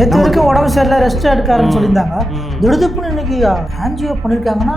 நேற்று வரைக்கும் உடம்பு சரியில்லை ரெஸ்ட் எடுக்காருன்னு சொல்லியிருந்தாங்க. திடுதுப்புன்னு இன்னைக்கு ஆன்ஜியோ பண்ணியிருக்காங்கன்னா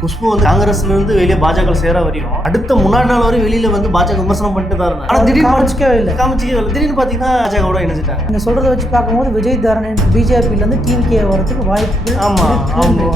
குஷ்பு வந்து காங்கிரஸ்ல இருந்து வெளியே பாஜக சேர வரையும் அடுத்த முன்னாடி நாள் வரை வெளியில வந்து பாஜக விமர்சனம் பண்ணிட்டு தான் இருந்தாங்க. ஆனா திடீர்னு காமிச்சிக்கவே இல்லை. காமிச்சிக்கவே இல்லை. திடீர்னு பாத்தீங்கன்னா பாஜகவோட இணைஞ்சிட்டாங்க. நீங்க சொல்றதை வச்சு பார்க்கும்போது விஜய் தரணன் பிஜேபியில இருந்து டிவிகே வரதுக்கு வாய்ப்புகள் ஆமா, ஆமா.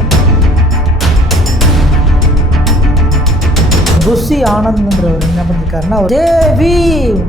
புஷி ஆனந்த்ன்றவர் என்ன பண்ணிருக்காருன்னா ஜே வி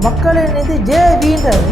மக்களின் இது ஜே வின்றாரு.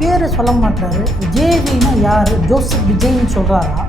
பேரு சொல்ல மாட்டாரு. ஜே வினா யாரு? ஜோசப் விஜய்னு சொல்றாரா?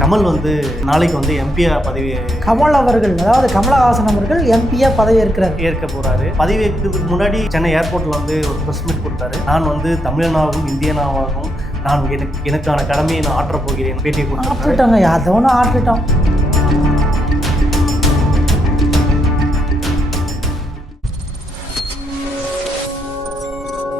கமல் வந்து நாளைக்கு வந்து எம்பியா பதவி கமல் அவர்கள் அதாவது கமலஹாசன் அவர்கள் எம்பியா பதவி இருக்கிறார் ஏற்க போறாரு. பதவி ஏற்கிறதுக்கு முன்னாடி சென்னை ஏர்போர்ட்ல வந்து ஒரு ப்ரெஸ் மீட் கொடுத்தாரு. நான் வந்து தமிழனாகவும் இந்தியனாகவும் நான் எனக்கு எனக்கான கடமையை நான் ஆற்றப் போகிறேன். பேட்டியை கொடுத்தாரு ஆட்டுட்டாங்க அதை ஒன்று ஆட்டுட்டோம்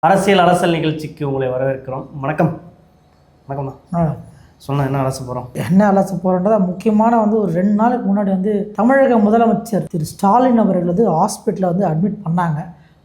அரசியல் அரசல் நிகழ்ச்சிக்கு உங்களை வரவேற்கிறோம். வணக்கம். வணக்கம் ஆ. சொன்னா என்ன அரசு போறோம்? என்ன அலச போகிறோன்றதா முக்கியமான வந்து ஒரு ரெண்டு நாளுக்கு முன்னாடி வந்து தமிழக முதலமைச்சர் திரு ஸ்டாலின் அவர்கள் வந்து ஹாஸ்பிட்டலில் வந்து அட்மிட் பண்ணாங்க.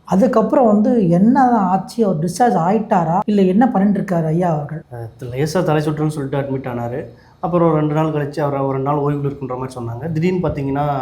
அதுக்கப்புறம் வந்து என்ன ஆச்சு அவர் டிஸ்சார்ஜ் ஆயிட்டாரா இல்லை என்ன பண்ணிட்டு இருக்காரு ஐயா அவர்கள்? லேசாக தலை சுற்றுன்னு சொல்லிட்டு அட்மிட் ஆனார். அப்புறம் ஒரு ரெண்டு நாள் கழிச்சு அவர் ஒரு ரெண்டு நாள் ஓய்வில் இருக்குன்ற மாதிரி சொன்னாங்க. திடீர்னு பார்த்தீங்கன்னா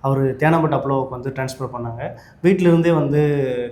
அவர் தேனாம்பட்டு அப்ளோவுக்கு வந்து ட்ரான்ஸ்ஃபர் பண்ணாங்க. வீட்டில இருந்தே வந்து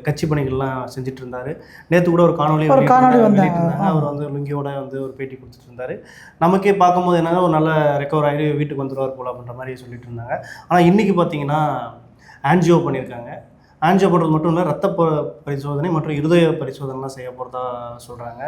கட்சி பணிகள்லாம் செஞ்சுட்டு இருந்தார் நேற்று கூட ஒரு காணொலி ஒரு வெளியிட்டு- வந்தாங்க. அவர் வந்து லுங்கியோட வந்து ஒரு பேட்டி கொடுத்துட்டு இருந்தார் நமக்கே பார்க்கும்போது என்னன்னா ஒரு நல்ல ரெக்கவர் ஆகி வீட்டுக்கு வந்துடுவார் போல அப்படின்ற மாதிரி சொல்லிட்டு இருந்தாங்க ஆனால் இன்றைக்கி பார்த்தீங்கன்னா ஆன்ஜியோ பண்ணியிருக்காங்க. ஆன்ஜியோ பண்ணுறது மட்டும் இல்லை ரத்த பரிசோதனை மற்றும் இருதய பரிசோதனைலாம் செய்ய போகிறதா சொல்கிறாங்க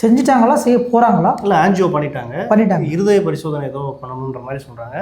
செஞ்சுட்டாங்களா? செய்ய போகிறாங்களா இல்லை ஆன்ஜியோ பண்ணிட்டாங்க. பண்ணிட்டாங்க. இருதய பரிசோதனை ஏதோ பண்ணணுன்ற மாதிரி சொல்கிறாங்க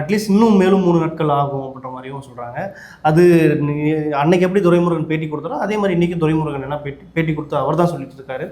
அட்லீஸ்ட் இன்னும் மேலும் மூணு நாட்கள் ஆகும் அப்படின்ற மாதிரியும் சொல்கிறாங்க அது அன்னைக்கு எப்படி துரைமுருகன் பேட்டி கொடுத்தாரோ அதே மாதிரி இன்றைக்கி துரைமுருகன் என்ன பேட்டி பேட்டி கொடுத்து அவர் தான் சொல்லிட்டு இருக்காரு.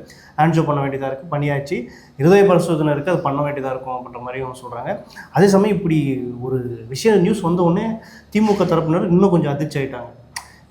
ஆன்ஜியோ பண்ண வேண்டியதாக இருக்குது பண்ணியாச்சு. இருதய பரிசோதனை இருக்குது அது பண்ண வேண்டியதாக இருக்கும் அப்படின்ற மாதிரியும் சொல்கிறாங்க அதே சமயம் இப்படி ஒரு விஷயம் நியூஸ் வந்த உடனே திமுக தரப்பினர் இன்னும் கொஞ்சம் அதிர்ச்சி ஆயிட்டாங்க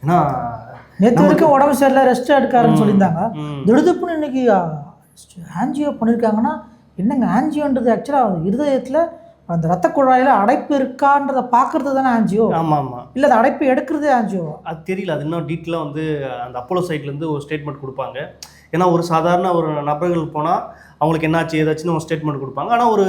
ஏன்னா நேற்று வரைக்கும் உடம்பு சரியில்லை ரெஸ்ட் எடுக்காருன்னு சொல்லியிருந்தாங்க. திடுதுப்புன்னு இன்னைக்கு ஆன்ஜியோ பண்ணியிருக்காங்கன்னா என்னங்க ஆன்ஜியோன்றது ஆக்சுவலாக இருதயத்தில் அந்த ரத்த குழாயில் அடைப்பு இருக்கான்றதை பார்க்கறது தானே ஆன்ஜியோ ஆமாம் ஆமாம் இல்லை அந்த அடைப்பு எடுக்கிறதே ஆன்ஜியோ அது தெரியல அது இன்னும் டீட்டெயிலாக வந்து அந்த அப்போலோ சைட்லேருந்து ஒரு ஸ்டேட்மெண்ட் கொடுப்பாங்க. ஏன்னா ஒரு சாதாரண ஒரு நபர்கள் போனால் அவங்களுக்கு என்னாச்சு ஏதாச்சுன்னு ஒரு ஸ்டேட்மெண்ட் கொடுப்பாங்க. ஆனால் ஒரு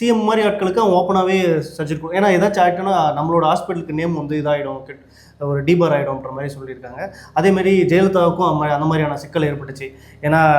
சிஎம் மாதிரி ஆட்களுக்கு அவன் ஓப்பனாகவே சர்ஜரி ஏன்னா ஏதாச்சும் ஆகிட்டோன்னா நம்மளோட ஹாஸ்பிட்டலுக்கு நேம் வந்து இதாகிடும் கெட் ஒரு டீபர் ஆகிடும்ன்ற மாதிரி சொல்லியிருக்காங்க. அதேமாரி ஜெயலலிதாவுக்கும் அந்த மாதிரி- அந்த மாதிரியான சிக்கல் ஏற்பட்டுச்சு. ஏன்னா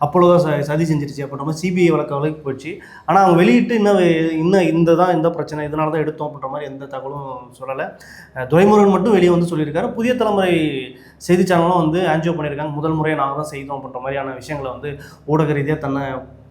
அப்போலோ தான் ச- சதி செஞ்சிருச்சு. அப்படின்ற மாதிரி சிபிஐ வழக்கு வழக்கு போச்சு. ஆனால் அவங்க வெளியிட்டு இன்னும் இன்னும் இந்த தான் இந்த பிரச்சனை இதனால தான் எடுத்தோம் அப்படின்ற மாதிரி எந்த தகவலும் சொல்லலை. துரைமுருகன் மட்டும் வெளியே வந்து சொல்லியிருக்காரு. புதிய தலைமுறை செய்தி சேனலும் வந்து ஆன்ஜியோ பண்ணியிருக்காங்க. முதல் முறையை நாங்கள் தான் செய்தோம் அப்படின்ற மாதிரியான விஷயங்களை வந்து ஊடக ரீதியாக தன்னை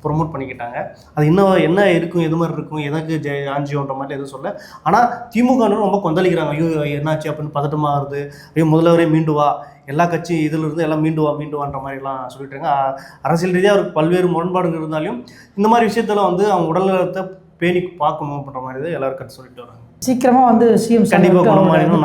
ப்ரொமோட் பண்ணிக்கிட்டாங்க. அது இன்னும் என்ன இருக்கும் எது மாதிரி இருக்கும் எதற்கு ஜெ ஆன்ஜியோன்ற மாதிரி எதுவும் சொல்ல ஆனால் திமுக ரொம்ப கொந்தளிக்கிறாங்க. ஐயோ என்னாச்சு அப்படின்னு பதட்டமாக வருது. ஐயோ முதல்வரே மீண்டு வா. எல்லா கட்சி இதுல இருந்து எல்லாம் மீண்டு வா மீண்டு வான்ற மாதிரிலாம் சொல்லிட்டு இருக்காங்க. அ- அரசியல் ரீதியாக அவருக்கு பல்வேறு முரண்பாடுகள் இருந்தாலும் இந்த மாதிரி விஷயத்தில் வந்து அவங்க உடல்நலத்தை பேணி பார்க்கணும் அப்படின்ற மாதிரி தான் எல்லாரும் கற்று சொல்லிட்டு வராங்க. சீக்கிரமாக வந்து சிஎம்.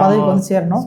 பதவிக்கு வந்து சேரணும்.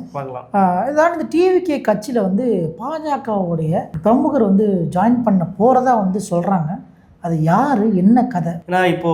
இதான் இந்த டிவிகே கட்சியில் வந்து பாஜகவுடைய பிரமுகர் வந்து ஜாயின் பண்ண போகிறதா வந்து சொல்கிறாங்க அது யார்? என்ன கதை? ஏன்னா இப்போ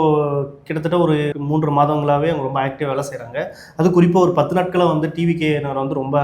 கிட்டத்தட்ட ஒரு மூன்று மாதங்களாகவே அவங்க ரொம்ப ஆக்டிவாக வேலை செய்கிறாங்க அது குறிப்பாக ஒரு பத்து நாட்களாக வந்து டிவிகேனர் வந்து ரொம்ப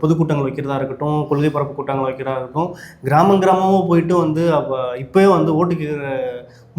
பொதுக்கூட்டங்கள் வைக்கிறதா இருக்கட்டும் கொள்கை பரப்பு கூட்டங்கள் வைக்கிறதா இருக்கட்டும் கிராமம் கிராமமும் போயிட்டு வந்து அப்போ இப்போயே வந்து ஓட்டுக்கு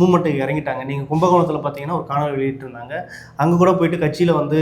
மூமெண்ட்டுக்கு இறங்கிட்டாங்க. நீங்கள் கும்பகோணத்தில் பார்த்தீங்கன்னா ஒரு காணொலி வெளியிட்டிருந்தாங்க. அங்கே கூட போயிட்டு கட்சியில் வந்து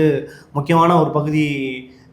முக்கியமான ஒரு பகுதி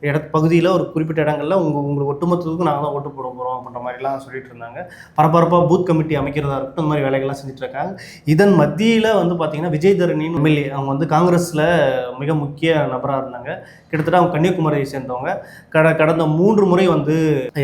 இட பகுதியில் ஒரு குறிப்பிட்ட இடங்கள்ல உங்கள் உங்களுக்கு ஒட்டுமொத்தத்துக்கு நாங்கள் தான் ஓட்டு போட போகிறோம் அப்படின்ற மாதிரிலாம் சொல்லிட்டு இருந்தாங்க. பரபரப்பாக பூத் கமிட்டி அமைக்கிறதா இருக்கட்டும் இந்த மாதிரி வேலைகள்லாம் செஞ்சுட்டு இருக்காங்க. இதன் மத்தியில் வந்து பார்த்தீங்கன்னா விஜய் தரணின்னு எம்எல்ஏ அவங்க வந்து காங்கிரஸில் மிக முக்கிய நபராக இருந்தாங்க. கிட்டத்தட்ட அவங்க கன்னியாகுமரியை சேர்ந்தவங்க. கட கடந்த மூன்று முறை வந்து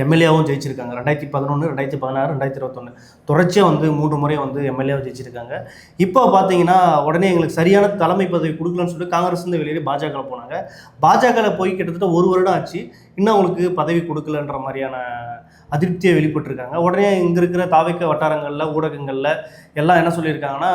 எம்எல்ஏவும் ஜெயிச்சிருக்காங்க. ரெண்டாயிரத்தி பதினொன்று ரெண்டாயிரத்தி பதினாறு ரெண்டாயிரத்தி இருபத்தொன்று தொடர்ச்சியாக வந்து மூன்று முறை வந்து எம்எல்ஏவும் ஜெயிச்சிருக்காங்க. இப்போ பார்த்தீங்கன்னா உடனே எங்களுக்கு சரியான தலைமை பதவி கொடுக்கலன்னு சொல்லிட்டு காங்கிரஸ் இருந்து வெளியே பாஜக போனாங்க. பாஜகவில் போய் கிட்டத்தட்ட ஒரு வருடம் ஆச்சு. இன்னும் அவங்களுக்கு பதவி கொடுக்கலன்ற மாதிரியான அதிருப்தியை வெளிப்பட்டிருக்காங்க. உடனே இங்கே இருக்கிற தாவைக்க வட்டாரங்களில் ஊடகங்களில் எல்லாம் என்ன சொல்லியிருக்காங்கன்னா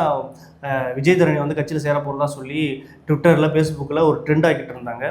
விஜய் தரணி வந்து கட்சியில் சேர போகிறதா சொல்லி ட்விட்டரில் ஃபேஸ்புக்கில் ஒரு ட்ரெண்ட் ஆகிட்டு இருந்தாங்க.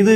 இது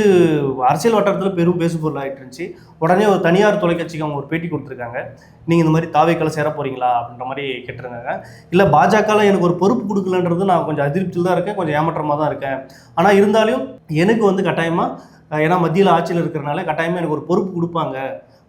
அரசியல் வட்டாரத்தில் பெரும் பேசுபொருள் ஆகிட்டு இருந்துச்சு. உடனே ஒரு தனியார் தொலைக்காட்சிக்கு அவங்க ஒரு பேட்டி கொடுத்துருக்காங்க. நீங்கள் இந்த மாதிரி தாவைக்கால சேர போகிறீங்களா அப்படின்ற மாதிரி கேட்டிருந்தாங்க. இல்லை பாஜகவில் எனக்கு ஒரு பொறுப்பு கொடுக்கலன்றது நான் கொஞ்சம் அதிருப்தியில் தான் இருக்கேன். கொஞ்சம் ஏமாற்றமாக தான் இருக்கேன். ஆனால் இருந்தாலும் எனக்கு வந்து கட்டாயமாக ஏன்னா மத்தியில் ஆட்சியில் இருக்கிறனால கட்டாயமாக எனக்கு ஒரு பொறுப்பு கொடுப்பாங்க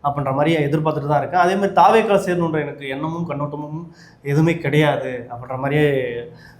அப்படின்ற மாதிரி எதிர்பார்த்துட்டு தான் இருக்கேன். அதே மாதிரி தாவேக்கால சேரணுன்ற எனக்கு எண்ணமும் கண்ணோட்டமும் எதுவுமே கிடையாது அப்படின்ற மாதிரியே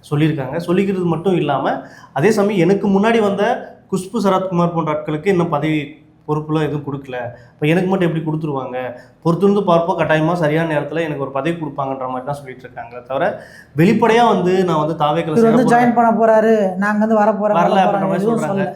சொல்லியிருக்காங்க. சொல்லிக்கிறது மட்டும் இல்லாமல் அதே சமயம் எனக்கு முன்னாடி வந்த குஷ்பு சரத்குமார் போன்ற ஆட்களுக்கு இன்னும் பதவி பொறுப்புலாம் எதுவும் கொடுக்கல. இப்போ எனக்கு மட்டும் எப்படி கொடுத்துருவாங்க? பொறுத்திருந்து பார்ப்போம். கட்டாயமாக சரியான நேரத்தில் எனக்கு ஒரு பதவி கொடுப்பாங்கன்ற மாதிரி தான் சொல்லிட்டு இருக்காங்க தவிர வெளிப்படையாக வந்து நான் வந்து இவர் வந்து ஜாயின் பண்ண போறாரு. நாங்க வந்து வர போறோம் வரல வர அப்படின்ற மாதிரி எதுவும் சொல்றாங்க.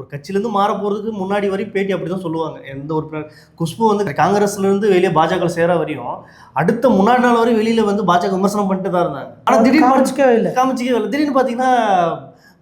ஒரு கட்சியிலேருந்து மாற போகிறதுக்கு முன்னாடி வரையும் பேட்டி அப்படி தான் சொல்லுவாங்க. எந்த ஒரு குஷ்பு வந்து காங்கிரஸ்ல இருந்து வெளியே பாஜக சேர வரையும் அடுத்த முன்னாடி நாள் வரையும் வெளியில வந்து பாஜக விமர்சனம் பண்ணிட்டு தான் இருந்தாங்க. ஆனா திடீர்னு காமிச்சிக்கவே இல்லை. காமிச்சிக்கவே இல்லை. திடீர்னு பார்த்தீங்கன்னா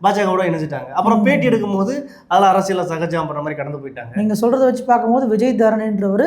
பாஜகவோட இணைஞ்சிட்டாங்க. அப்புறம் பேட்டி எடுக்கும்போது அதில் அரசியல சகஜம் பண்ற மாதிரி கடந்து போயிட்டாங்க. நீங்க சொல்றத வச்சு பார்க்கும்போது விஜய் தரணின்றவர்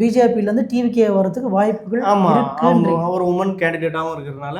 பிஜேபியில இருந்து டிவிகே வரதுக்கு வாய்ப்புகள் ஆமா அவங்க இருக்குன்றீங்க. அவர் உமன் கேண்டிடேட்டாகவும் இருக்கிறதுனால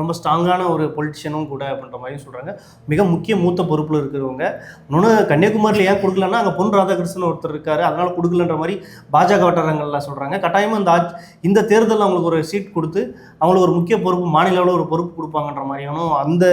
ரொம்ப ஸ்ட்ராங்கான ஒரு பொலிட்டிஷியனும் கூட அப்படின்ற மாதிரி சொல்கிறாங்க மிக முக்கிய மூத்த பொறுப்பில் இருக்கிறவங்க. இன்னொன்று கன்னியாகுமரியில் ஏன் கொடுக்கலன்னா அங்கே பொன் ராதாகிருஷ்ணன் ஒருத்தர் இருக்கார். அதனால் கொடுக்கலன்ற மாதிரி பாஜக வட்டாரங்களில் சொல்கிறாங்க கட்டாயமாக இந்த ஆட்சி இந்த தேர்தலில் அவங்களுக்கு ஒரு சீட் கொடுத்து அவங்களுக்கு ஒரு முக்கிய பொறுப்பு மாநில அளவில் ஒரு பொறுப்பு கொடுப்பாங்கன்ற மாதிரியானும் அந்த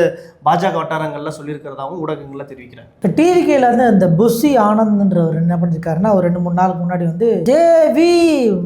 பாஜக வட்டாரங்களில் சொல்லியிருக்கிறதாவும் ஊடகங்களில் தெரிவிக்கிறாங்க. இப்போ டிவிகேல இருந்து இந்த புஷி ஆனந்த்ன்றவர் என்ன பண்ணிருக்காருன்னா ஒரு ரெண்டு மூணு நாளுக்கு முன்னாடி வந்து ஜேவி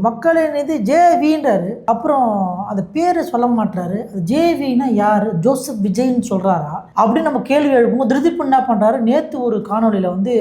மக்களின் இது ஜேவின்றாரு அப்புறம் அந்த பேரை சொல்ல மாட்டாரு அது ஜேவினா யாரு? ஜோசப் விஜய்ன்னு சொல்கிறாரா அப்படின்னு நம்ம கேள்வி எழுப்போம் திருதிப்பு என்ன பண்ணுறாரு நேற்று ஒரு காணொலியில் வந்து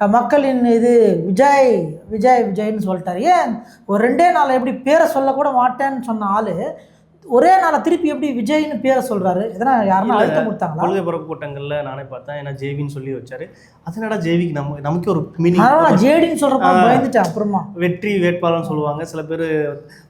மக்களின் இது விஜய் விஜய் விஜய்ன்னு சொல்லிட்டாரு. ஏன்? ஒரு ரெண்டே நாள் எப்படி பேரை சொல்லக்கூட மாட்டேன்னு சொன்ன ஆள் ஒரே நாளை திருப்பி எப்படி விஜய்னு பேரை சொல்றாரு? எதனா யாருன்னா இல்ல. அழுத்தம் கொடுத்தாங்களா? கொள்கை பரப்பு கூட்டங்கள்ல நானே பார்த்தேன். ஏன்னா ஜேவின்னு சொல்லி வச்சாரு. அதனடா ஜேவிக்கு நம்ம நமக்கே ஒரு மினி ஜேடின்னு சொல்றப்ப ஆ. பயந்துட்டேன் அப்புறமா. வெற்றி வேட்பாளர்னு சொல்லுவாங்க. சில பேர்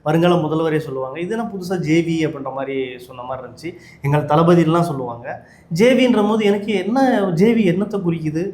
வருங்கால முதல்வரே சொல்லுவாங்க. இது என்ன புதுசாக ஜேவி அப்படின்ற மாதிரி சொன்ன மாதிரி இருந்துச்சு. எங்கள் தளபதியெல்லாம் சொல்லுவாங்க. ஜேவின்ற போது எனக்கு என்ன ஜேவி என்னத்தை குறிக்குது?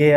ஏ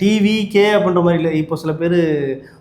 டிவி கே அப்படின்ற மாதிரி இல்லை. இப்போ சில பேர்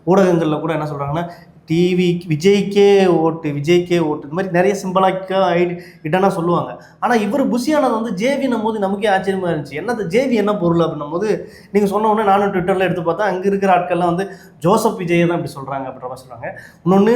ஊடகங்களில் கூட என்ன சொல்கிறாங்கன்னா டிவி விஜய்க்கே ஓட்டு விஜய்க்கே ஓட்டு. இந்த மாதிரி நிறைய சிம்பலாக்க ஐடி இடனா சொல்லுவாங்க. ஆனால் இவர் புஷியானது வந்து ஜேவின்னும் போது நமக்கே ஆச்சரியமா இருந்துச்சு. என்னது ஜேவி என்ன பொருள் அப்படின்னும் போது நீங்கள் சொன்ன உடனே நானும் ட்விட்டரில் எடுத்து பார்த்தா அங்கே இருக்கிற ஆட்கள்லாம் வந்து ஜோசப் விஜயை தான் இப்படி சொல்கிறாங்க அப்படின்ற மாதிரி சொல்கிறாங்க இன்னொன்று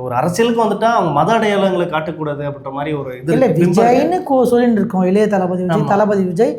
ஒரு அரசியலுக்கு வந்துட்டா அவங்க மத அடையாளங்களை காட்டக்கூடாது அப்படின்ற மாதிரி ஒரு இது இல்ல. விஜய்னு கோ- சொல்லிட்டு இருக்கோம். இளைய தளபதி விஜய். தளபதி விஜய்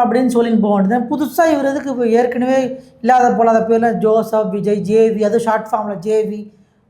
அப்படின்னு சொல்லிட்டு போக வேண்டியது புதுசா இவர் எதுக்கு இப்போ ஏற்கனவே இல்லாத போலாத பேர்ல ஜோசப் விஜய் ஜேவி அது ஷார்ட் ஃபார்ம்ல ஜேவி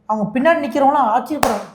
அவங்க பின்னாடி நிக்கிறவங்களாம் ஆச்சரியப்படுறாங்க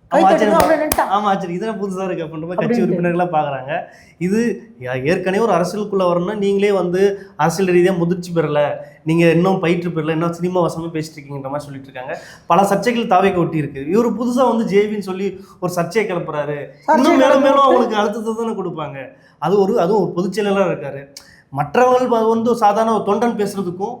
கை ஆமா, தட்டுங்க ஆச்சரியப்பா- அப்படியே நின்ட்டான் ஆமா ஆச்சரிய இதெல்லாம் புதுசா இருக்கு. அப்படின்ற கட்சி. உறுப்பினர்களாக பார்க்குறாங்க. இது ஏற்கனவே ஒரு அரசியலுக்குள்ள வரணும்னா நீங்களே வந்து அரசியல் ரீதியாக முதிர்ச்சி பெறல. நீங்க இன்னும் பயிற்று பெறல. இன்னும் சினிமா வசமே பேசிட்டு இருக்கீங்கன்ற மாதிரி சொல்லிட்டு இருக்காங்க. பல சர்ச்சைகள் தாவைக்கு ஒட்டி இருக்கு. இவர் புதுசா வந்து ஜேவின்னு சொல்லி ஒரு சர்ச்சையை கிளப்புறாரு. இன்னும் மேலும் மேலும் அவங்களுக்கு அழுத்தத்தை தானே கொடுப்பாங்க. அது ஒரு அதுவும் ஒரு பொதுச் செயலாளர் இருக்காரு. மற்றவர்கள் வந்து சாதாரண ஒரு தொண்டன் பேசுறதுக்கும்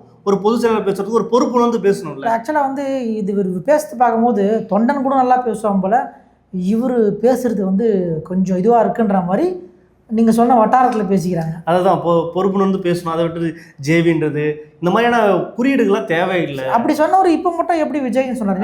ஒரு பொதுச் செயலாளர் பேசுறதுக்கும் ஒரு பொறுப்பு வந்து பேசணும்ல. ஆக்சுவலாக வந்து இது இவர் பேசுறது பார்க்கும்போது தொண்டன் கூட நல்லா பேசுவான் போல இவர் பேசுறது வந்து கொஞ்சம் இதுவாக இருக்குன்ற மாதிரி நீங்கள் சொன்ன வட்டாரத்தில் பேசிக்கிறாங்க. அதுதான் பொ பொறுப்புன்னு வந்து பேசணும் அதை விட்டு ஜேவின்றது இந்த மாதிரியான குறியீடுகள்லாம் தேவையில்லை. அப்படி சொன்னவர் இப்போ மட்டும் எப்படி விஜய்னு சொன்னார்?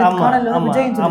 விஜய்னு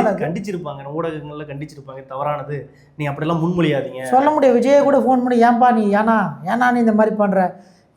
அது? கண்டிச்சிருப்பாங்க ஊடகங்கள்ல கண்டிச்சிருப்பாங்க தவறானது. நீ அப்படியெல்லாம் முன்மொழியாதீங்க. சொல்ல முடியும் விஜயை கூட ஃபோன் பண்ணி ஏன்பா நீ ஏனா ஏனா நீ இந்த மாதிரி பண்ற?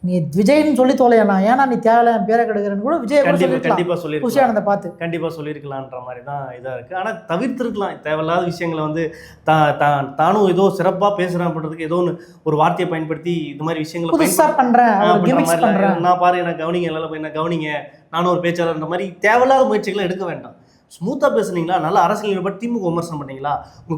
நீ விஜய்னு சொல்லி தொலையண்ணா. ஏன்னா நீ தேவையில்ல என் பேரை கெடுக்கிறன்னு கூட விஜய் கூட கண்டிப்பா சொல்லிருக்கலாம் கண்டிப்பா சொல்லியிருக்கலாம். குஷியானதை பார்த்து கண்டிப்பா சொல்லியிருக்கலான்ற மாதிரி தான் இதா இருக்கு. ஆனா தவிர்த்திருக்கலாம். தேவையில்லாத விஷயங்களை வந்து தா தான் தானும் ஏதோ சிறப்பா பேசுறேன் அப்படின்றதுக்கு ஏதோ ஒன்று ஒரு வார்த்தையை பயன்படுத்தி இந்த மாதிரி விஷயங்களை புதுசா பயன்படுத்தி- பண்றேன். ஆ, அவர் அப்படின்ற கிமிக்ஸ் மாதிரிலாம் பண்றேன். நான் பாரு என்ன கவனிங்க எல்லாம் போய் என்ன கவனிங்க. நானும் ஒரு பேச்சாளர்ன்ற மாதிரி தேவையில்லாத முயற்சிகளை எடுக்க வேண்டாம். ஸ்மூத்தா பேசுனீங்களா? நல்ல அரசியல் ஈடுபாடு திமுக விமர்சனம் பண்ணீங்களா? உங்க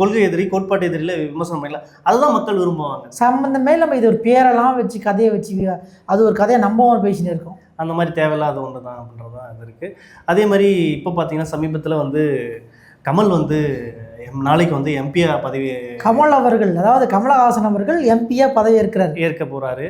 கொள்கை எதிரி கோட்பாட்டு எதிரில விமர்சனம் பண்ணீங்களா? அதுதான் மக்கள் விரும்புவாங்க. சம்பந்தமே நம்ம இது ஒரு பேரெல்லாம் வச்சு கதையை வச்சு அது ஒரு கதையை நம்பவும் பேசினு இருக்கோம். அந்த மாதிரி தேவையில்லாத ஒன்று தான் அப்படின்றது தான் இது இருக்குது அதே மாதிரி இப்போ பார்த்தீங்கன்னா சமீபத்தில் வந்து கமல் வந்து நாளைக்கு வந்து எம்பியா பதவி கமல் அவர்கள் அதாவது கமலஹாசன் அவர்கள் எம்பியா பதவி இருக்கிறார் ஏற்க போகிறாரு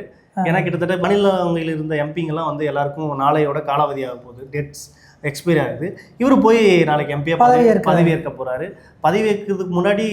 ஏன்னா கிட்டத்தட்ட மாநிலங்களில் இருந்த எம்பிங்கெல்லாம் வந்து எல்லாருக்கும் நாளையோட காலாவதி ஆக போகுது. டேட்ஸ் எக்ஸ்பைரி ஆகுது. இவர் போய் நாளைக்கு எம்பியா பதவி பதவி ஏற்கிறாரு. பதவி ஏற்க போகிறாரு பதவி ஏற்கிறதுக்கு முன்னாடி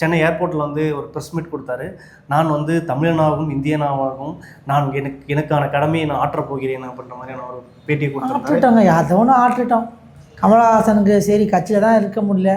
சென்னை ஏர்போர்ட்டில் வந்து ஒரு ப்ரெஸ் மீட் கொடுத்தாரு. நான் வந்து தமிழனாகவும் இந்தியனாகவும் நான் எனக்கு எனக்கான கடமையை நான் ஆற்றப் போகிறேன் அப்படின்ற மாதிரியான ஒரு பேட்டியை கொடுத்துருந்தாரு. ஆட்டுட்டோங்க அதை ஒன்றும் ஆட்டுட்டோம் கமலஹாசனுக்கு சரி கட்சியில் தான் இருக்க முடியல.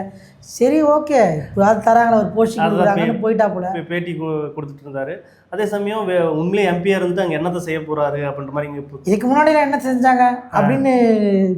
சரி ஓகே. அது தராங்களே ஒரு போஸ்டிங் கொடுக்குறாங்கன்னு போயிட்டா போல பேட்டி கொடுத்துட்டு இருந்தாரு. அதே சமயம் உண்மையிலே எம்பியா இருந்து அங்கே என்னத்தை செய்ய போறாரு அப்படின்ற மாதிரி இங்கே இதுக்கு முன்னாடி என்ன செஞ்சாங்க அப்படின்னு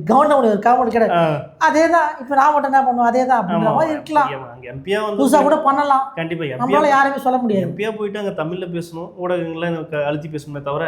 கவர்னர் ஒரு காமெடி கிடையாது அதே தான் இப்போ நான் மட்டும் என்ன பண்ணுவோம்? அதே தான் அப்படின்ற மாதிரி இருக்கலாம். அங்கே எம்பியா வந்து புதுசாக கூட பண்ணலாம். கண்டிப்பா எம்பியா நம்மளால யாருமே சொல்ல முடியாது. எம்பியா போயிட்டு அங்கே தமிழில் பேசணும் ஊடகங்கள்ல அழுத்தி பேசணுமே தவிர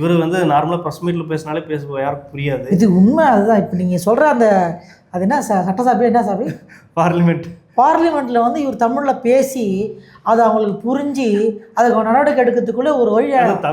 இவர் வந்து நார்மலாக ப்ரெஸ் மீட்டில் பேசினாலே பேச யாருக்கும் புரியாது. இது உண்மை அதுதான். இப்போ நீங்கள் சொல்கிற அந்த அது என்ன ச- சட்டசபை என்ன சபை? பார்லிமெண்ட். பார்லிமெண்ட்டில் வந்து இவர் தமிழில் பேசி அது அவங்களுக்கு புரிஞ்சு அதுக்கு நடவடிக்கை எடுக்கிறதுக்குள்ளே ஒரு வழி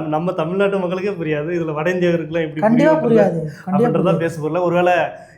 நம்ம தமிழ்நாட்டு மக்களுக்கே புரியாது. இதுல வட இந்தியர்களுக்குலாம் எப்படி கண்டிப்பாக புரியாது. அப்படின்றதா பேச போறல ஒருவேளை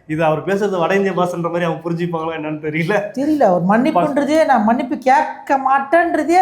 இது அவர் பேசுறது வட இந்திய பாஷன்ற மாதிரி அவங்க புரிஞ்சுப்பாங்களா என்னன்னு தெரியல. தெரியல. ஒரு மன்னிப்புன்றதே நான் மன்னிப்பு கேட்க மாட்டேன்றதே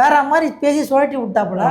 வேற மாதிரி பேசி சுழட்டி விட்டாப்புல.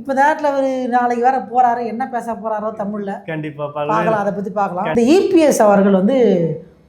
இப்போ நேரத்தில் அவர் நாளைக்கு வேற போறாரு என்ன பேச போறாரோ தமிழ்ல. கண்டிப்பா பார்க்கலாம் அதை பத்தி பார்க்கலாம். இந்த இபிஎஸ் அவர்கள் வந்து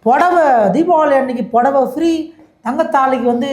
புடவை தீபாவளி அன்னைக்கு புடவை ஃப்ரீ தங்கத்தாளிக்கு வந்து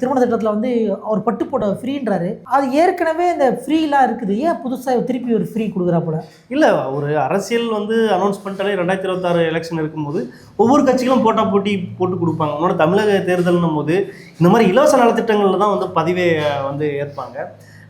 திருமண திட்டத்தில் வந்து அவர் பட்டு போட ஃப்ரீன்றாரு. அது ஏற்கனவே இந்த ஃப்ரீலாம் இருக்குது. ஏன் புதுசாக திருப்பி ஒரு ஃப்ரீ கொடுக்குறாப்பட இல்லை ஒரு அரசியல் வந்து அனௌன்ஸ் பண்ணிட்டாலே ரெண்டாயிரத்தி இருபத்தாறு எலெக்ஷன் இருக்கும்போது ஒவ்வொரு கட்சிகளும் போட்டா போட்டி போட்டு கொடுப்பாங்க. உன்னோட தமிழக தேர்தல்னும் போது இந்த மாதிரி இலவச நலத்திட்டங்களில் தான் வந்து பதிவே வந்து ஏற்பாங்க.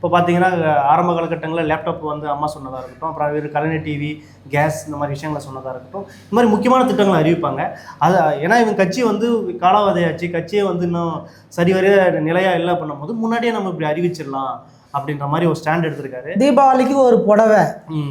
இப்போ பார்த்தீங்கன்னா ஆரம்ப காலகட்டங்களில் லேப்டாப் வந்து அம்மா சொன்னதாக இருக்கட்டும் அப்புறம் வேறு கலைஞர் டிவி கேஸ் இந்த மாதிரி விஷயங்களை சொன்னதாக இருக்கட்டும் இந்த மாதிரி முக்கியமான திட்டங்களை அறிவிப்பாங்க. அது ஏன்னா இவங்க கட்சி வந்து காலாவதியாச்சு கட்சியை வந்து இன்னும் சரிவரைய நிலையாக இல்லை பண்ணும்போது முன்னாடியே நம்ம இப்படி அறிவிச்சிடலாம் அப்படின்ற மாதிரி ஒரு ஸ்டாண்ட் எடுத்திருக்காரு. தீபாவளிக்கு ஒரு புடவை.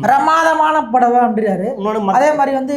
பிரமாதமான புடவை அப்படின்றாரு. அதே மாதிரி வந்து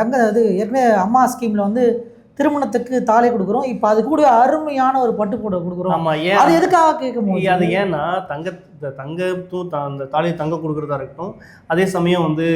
தங்க இது ஏற்கனவே அம்மா ஸ்கீமில் வந்து திருமணத்துக்கு தாலி கொடுக்குறோம். இப்போ அது கூட அருமையான ஒரு பட்டு புடவை கொடுக்குறோம். ஆமா ஏன்? அது எதுக்காக கேட்கும் போது? அது ஏன்னா தங்க தங்கத்தும் த- அந்த தாலி தங்கம் கொடுக்குறதா இருக்கட்டும். அதே சமயம் வந்து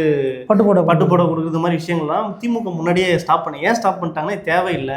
பட்டு புடவை பட்டு புடவை கொடுக்குறது மாதிரி விஷயங்கள்லாம் திமுக முன்னாடியே ஸ்டாப் பண்ணி ஏன் ஸ்டாப் பண்ணிட்டாங்கன்னா தேவையில்லை.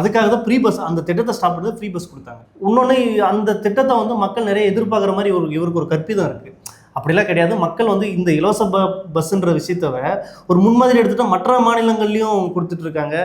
அதுக்காக தான் ஃப்ரீ பஸ் அந்த திட்டத்தை ஸ்டாப் பண்ணி ஃப்ரீ பஸ் கொடுத்தாங்க. இன்னொன்று அந்த திட்டத்தை வந்து மக்கள் நிறைய எதிர்பார்க்குற மாதிரி ஒரு இவருக்கு ஒரு கற்பிதம் இருக்குது அப்படிலாம் கிடையாது. மக்கள் வந்து இந்த இலவச ப பஸ்ஸுன்ற விஷயத்தவ ஒரு முன்மாதிரி எடுத்துட்டா மற்ற மாநிலங்கள்லையும் கொடுத்துட்டு இருக்காங்க.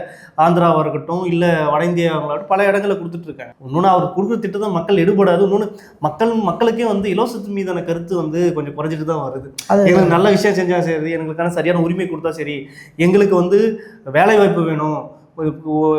ஆந்திராவாக இருக்கட்டும் இல்லை வட இந்தியாவாகட்டும் பல இடங்களில் கொடுத்துட்டு இருக்காங்க. இன்னொன்று அவர் கொடுக்குற திட்டத்தை மக்கள் எடுபடாது. இன்னொன்று மக்கள் மக்களுக்கே வந்து இலவசத்து மீதான கருத்து வந்து கொஞ்சம் குறைஞ்சிட்டு தான் வருது. எங்களுக்கு நல்ல விஷயம் செஞ்சா சரி எங்களுக்கான சரியான உரிமை கொடுத்தா சரி எங்களுக்கு வந்து வேலை வாய்ப்பு வேணும்.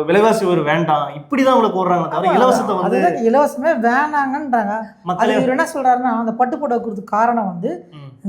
விலைவாசி ஒரு வேண்டாம். இப்படிதான் அவங்களை கோர்றாங்க தவிர இலவசத்தை வந்து இலவசமே வேணாங்கன்றாங்க. மக்களே. இவர் என்ன சொல்றாருன்னா அந்த பட்டு புடவை கொடுத்து காரணம் வந்து.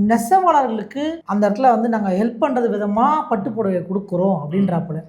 நெசவாளர்களுக்கு அந்த இடத்துல வந்து நாங்க ஹெல்ப் பண்றது விதமா பட்டு புடவை கொடுக்குறோம் அப்படின்றாப்புல.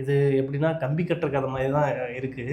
இது எப்படின்னா கம்பி கட்டுற கதை மாதிரி தான் இருக்கு.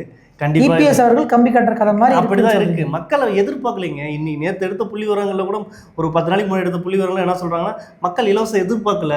கண்டிப்பா இபிஎஸ் அவர்கள் கம்பி கட்டுற கதை மாதிரி அப்படிதான் இருக்கு. மக்களை எதிர்பார்க்கலைங்க. இன்னைக்கு நேற்று எடுத்த புள்ளி விவரங்கள்ல கூட ஒரு பத்து நாளைக்கு முன்னாடி எடுத்த புள்ளி விவரங்கள் என்ன சொல்றாங்கன்னா மக்கள் இலவசம் எதிர்பார்க்கல.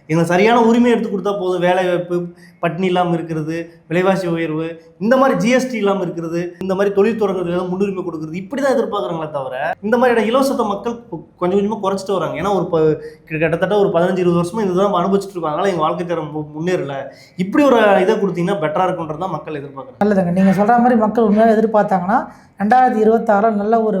எங்களுக்கு சரியான உரிமை எடுத்து கொடுத்தா போதும். வேலை வாய்ப்பு பட்டினி இல்லாமல் இருக்கிறது விலைவாசி உயர்வு இந்த மாதிரி ஜிஎஸ்டி இல்லாமல் இருக்கிறது இந்த மாதிரி தொழில் தொடங்குறதுல முன்னுரிமை கொடுக்குறது இப்படி தான் எதிர்பார்க்குறாங்களே தவிர இந்த மாதிரியான இலவசத்தை மக்கள் கொஞ்சம் கொஞ்சமாக குறைச்சிட்டு வராங்க. ஏன்னா ஒரு ப கிட்டத்தட்ட ஒரு பதினஞ்சு இருபது வருஷமா இதுதான் அனுபவிச்சுட்டு இருக்காங்க எங்கள் வாழ்க்கை தரம் முன்னேறல. இப்படி ஒரு இதை கொடுத்தீங்கன்னா பெட்டராக இருக்குன்றது தான் மக்கள் எதிர்பார்க்குறாங்க. நல்லதுங்க. நீங்க சொல்ற மாதிரி மக்கள் உண்மையாக எதிர்பார்த்தாங்கன்னா ரெண்டாயிரத்தி இருபத்தாறுல நல்ல ஒரு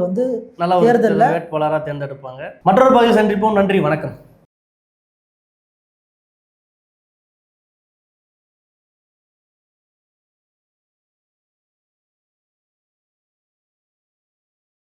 வந்து நல்ல தேர்தல்ல- வேட்பாளராக தேர்ந்தெடுப்பாங்க. மற்றொரு பகுதியில் சந்திப்போம். நன்றி. வணக்கம்.